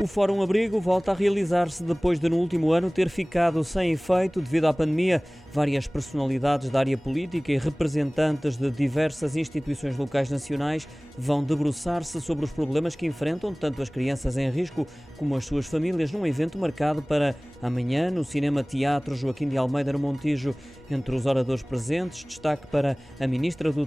O Fórum Abrigo volta a realizar-se depois de, no último ano, ter ficado sem efeito devido à pandemia. Várias personalidades da área política e representantes de diversas instituições locais nacionais vão debruçar-se sobre os problemas que enfrentam tanto as crianças em risco como as suas famílias num evento marcado para amanhã no Cinema Teatro Joaquim de Almeida no Montijo. Entre os oradores presentes, destaque para a Ministra do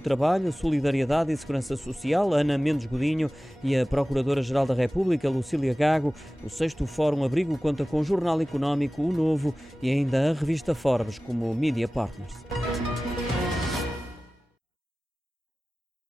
Trabalho, Solidariedade e Segurança Social, Ana Mendes Godinho, e a Procuradora-Geral da República, Lucília Gago. O sexto Fórum Abrigo conta com o Jornal Económico, o Novo e ainda a revista Forbes como Media Partners.